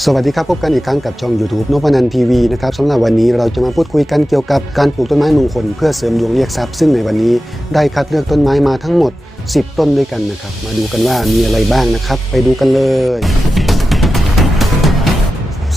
สวัสดีครับ พบกันอีกครั้งกับช่อง YouTube นพนันทีวีนะครับสำหรับวันนี้เราจะมาพูดคุยกันเกี่ยวกับการปลูกต้นไม้มงคลเพื่อเสริมดวงเรียกทรัพย์ซึ่งในวันนี้ได้คัดเลือกต้นไม้มาทั้งหมด 10 ต้นด้วยกันนะครับ มาดูกันว่ามีอะไรบ้างนะครับ ไปดูกันเลย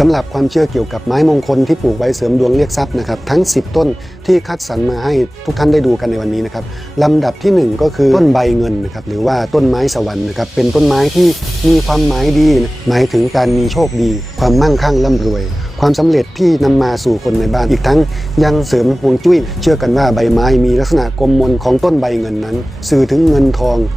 สำหรับความเชื่อเกี่ยวกับไม้มงคลที่ปลูกไว้เสริมดวงเรียกทรัพย์นะครับทั้ง 10 ต้นที่คัดสรรมาให้ทุกท่านได้ดูกันในวันนี้นะครับลำดับทีหนึ่1 ก็คือต้นใบเงินนะครับหรือว่าต้นไม้สวรรค์นะครับเป็นต้นไม้ที่มีความหมายดี หมายถึงการมีโชคดี ความมั่งคั่งร่ำรวย ความสำเร็จที่นำมาสู่คนในบ้าน อีกทั้งยังเสริมฮวงจุ้ย เชื่อกันว่าใบไม้มีลักษณะกลมมนของต้นใบเงินนั้น สื่อถึงเงินทอง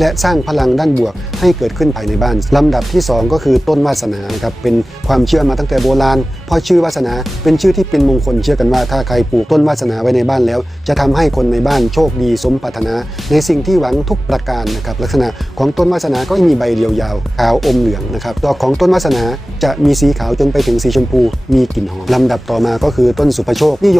และสร้างพลังด้านบวกให้เกิดขึ้นภายในบ้าน ลำดับที่ 2 ก็คือต้นวาสนานะครับเป็นความเชื่อมาตั้งแต่โบราณเพราะชื่อวาสนาเป็นชื่อที่เป็นมงคลเชื่อกันว่าถ้าใครปลูกต้นวาสนาไว้ในบ้านแล้ว จะทำให้คนในบ้านโชคดีสมปรารถนา ในสิ่งที่หวังทุกประการนะครับลักษณะของต้นวาสนาก็มีใบเรียวยาวขาวอมเหลืองนะครับดอกของต้นวาสนาจะมีสีขาวจนไปถึงสีชมพูมีกลิ่นหอมลำดับต่อมาก็คือต้นสุภโชคนิย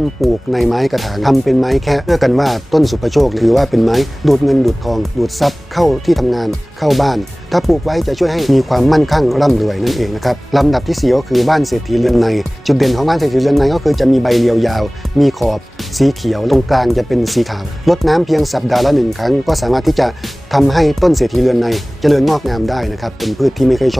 มปลูกในไม้กระถางทำเป็นไม้แค่เพื่อกันว่าต้นสุภโชคถือว่าเป็นไม้ดูดเงินดูดทอง ดูดทรัพย์เข้าที่ทำงานเข้าบ้าน ถ้าปลูกไว้จะช่วยให้มีความมั่นคงร่ำรวยนั่นเองนะครับลำดับที่สี่ก็คือบ้านเศรษฐีเรือนใน จุดเด่นของบ้านเศรษฐีเรือนในก็คือจะมีใบเรียวยาว มีขอบ สีเขียว ตรงกลางจะเป็นสีขาวลดน้ำเพียงสัปดาห์ละหนึ่งครั้ง ก็สามารถที่จะทำให้ต้นเศรษฐีเรือนในเจริญงอกงามได้นะครับเป็นพืชที่ไม่เคยช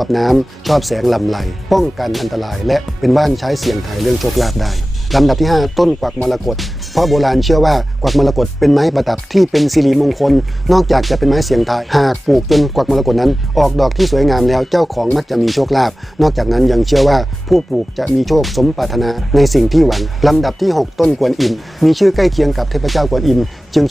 อบน้ำชอบแสงลำไรป้องกันอันตราย และเป็นบ้านใช้เสี่ยงทายเรื่องโชคลาภได้ลำดับที่ 5 ต้นกวักมรกต ราะโบราณเชื่อว่ากวักมรกตเป็นไม้ประดับที่เป็นสิริมงคล นอกจากจะเป็นไม้เสียงทายหากปลูกจนกวักมรกตนั้น ออกดอกที่สวยงามแล้วเจ้าของมักจะมีโชคลาภนอกจากนั้นยังเชื่อว่าผู้ปลูกจะมีโชคสมปรารถนาในสิ่งที่หวังลำดับที่ 6 ต้นกวนอิมมีชื่อใกล้เคียงกับเทพเจ้ากวนอิมจึงเ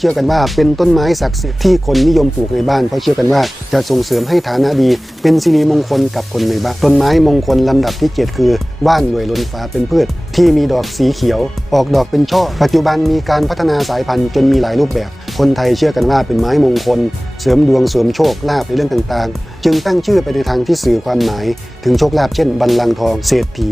ชื่อกันว่าเป็นต้นไม้ศักดิ์สิทธิ์ที่คนนิยมปลูกในบ้านเพราะเชื่อกันว่าจะส่งเสริมให้ฐานะดี เป็นสิริมงคลกับคนในบ้านต้นไม้มงคลลำดับที่ 7 คือว่านรวยล้นฟ้าเป็นพืชที่มีดอกสีเขียว ออกดอกเป็นช่อ ปัจจุบันมีการพัฒนาสายพันธุ์จนมีหลายรูปแบบ คนไทยเชื่อกันว่าเป็นไม้มงคล เสริมดวงเสริมโชคลาภในเรื่องต่างๆ จึงตั้งชื่อไปในทางที่สื่อความหมาย ถึงโชคลาภเช่นบัลลังก์ทอง เศรษฐี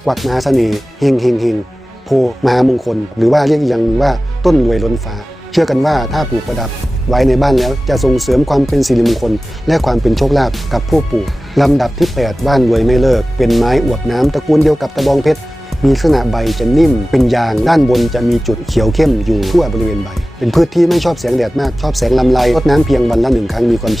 กวักมหาเสน่ห์เฮงเฮงเฮงโพมหามงคล หรือว่าเรียกอย่างหนึ่งว่าต้นรวยล้นฟ้า เชื่อกันว่าถ้าปลูกประดับไว้ในบ้านแล้วจะส่งเสริมความเป็นสิริมงคล และความเป็นโชคลาภกับผู้ปลูกลำดับที่ 8 บ้านรวยไม่เลิก เป็นไม้อวบน้ำตระกูลเดียวกับตะบองเพชร มีลักษณะใบจะนิ่ม เป็นยางด้านบนจะมีจุดเขียวเข้มอยู่ทั่วบริเวณใบ เป็นพืชที่ไม่ชอบแสงแดดมากชอบแสงลำไรรดน้ำเพียงวันละหนึ่งครั้งมีความเ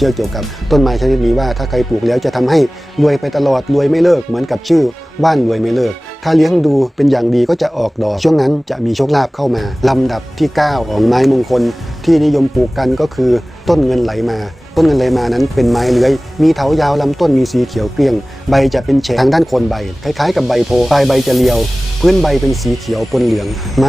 ชื่อเกี่ยวกับ ต้นไม้ชนิดนี้ว่าถ้าใครปลูกแล้วจะทำให้รวยไปตลอดรวยไม่เลิกเหมือนกับชื่อบ้านรวยไม่เลิก ถ้าเลี้ยงดูเป็นอย่างดีก็จะออกดอก ช่วงนั้นจะมีโชคลาภเข้ามา ลำดับที่ 9 ของไม้มงคลที่นิยมปลูกกันก็คือต้นเงินไหลมา ต้นเงินไหลมานั้นเป็นไม้เลื้อย มีเถายาวลำต้นมีสีเขียวเกลี้ยง ใบจะเป็นแฉกทางด้านโคนใบ คล้ายๆ กับใบโพปลายใบจะเรียวพื้นใบเป็นสีเขียวปนเหลือง ไม้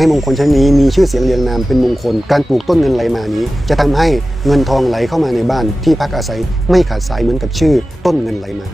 มงคลชนิดนี้มีชื่อเสียงเรียงนามเป็นมงคล การปลูกต้นเงินไหลมานี้ จะทำให้เงินทองไหลเข้ามาในบ้านที่พักอาศัยไม่ขาดสายเหมือนกับชื่อต้นเงินไหลมา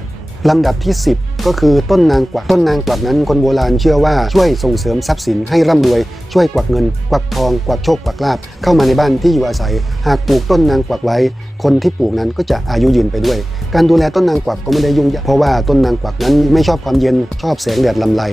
ลำดับที่ 10 ก็คือต้นนางกวักต้นนางกวักนั้นคนโบราณเชื่อว่าช่วยส่งเสริมทรัพย์สินให้ร่ำรวย ช่วยกวักเงิน กวักทอง กวักโชคกวักลาภเข้ามาในบ้านที่อยู่อาศัย หากปลูกต้นนางกวักไว้ คนที่ปลูกนั้นก็จะอายุยืนไปด้วย การดูแลต้นนางกวักก็ไม่ได้ยุ่งยากเพราะว่าต้นนางกวักนั้นไม่ชอบความเย็นชอบแสงแดดลำไร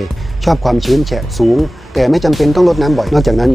ชอบความชื้นแฉะสูง แต่ไม่จำเป็นต้องรดน้ำบ่อยนอกจากนั้น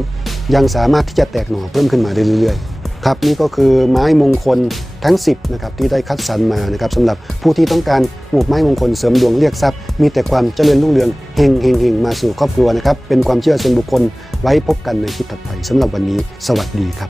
ยังสามารถที่จะแตกหน่อเพิ่มขึ้นมาเรื่อยๆครับนี่ก็คือไม้มงคล ทั้ง 10นะครับที่ได้คัดสรรมานะครับสำหรับผู้ที่ต้องการปลูกไม้มงคลเสริมดวงเรียกทรัพย์ มีแต่ความเจริญรุ่งเรืองเฮงเฮงเฮงมาสู่ครอบครัวนะครับเป็นความเชื่อส่วนบุคคลไว้พบกันในคลิปถัดไปสำหรับวันนี้ สวัสดีครับ